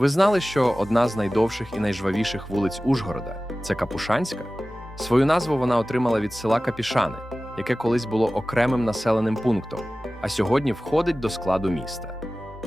Ви знали, що одна з найдовших і найжвавіших вулиць Ужгорода це Капушанська? Свою назву вона отримала від села Капішани, яке колись було окремим населеним пунктом, а сьогодні входить до складу міста.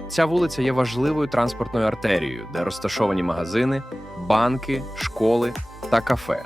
Ця вулиця є важливою транспортною артерією, де розташовані магазини, банки, школи та кафе.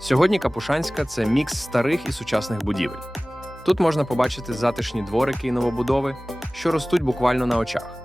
Сьогодні Капушанська це мікс старих і сучасних будівель. Тут можна побачити затишні дворики і новобудови, що ростуть буквально на очах.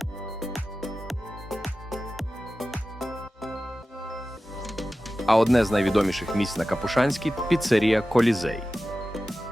А одне з найвідоміших місць на Капушанській піцерія Колізей.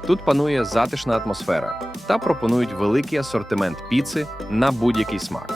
Тут панує затишна атмосфера та пропонують великий асортимент піци на будь-який смак.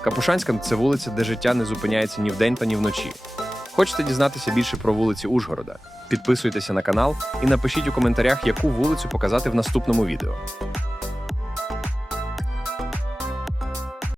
Капушанська це вулиця, де життя не зупиняється ні вдень та ні вночі. Хочете дізнатися більше про вулиці Ужгорода? Підписуйтеся на канал і напишіть у коментарях, яку вулицю показати в наступному відео.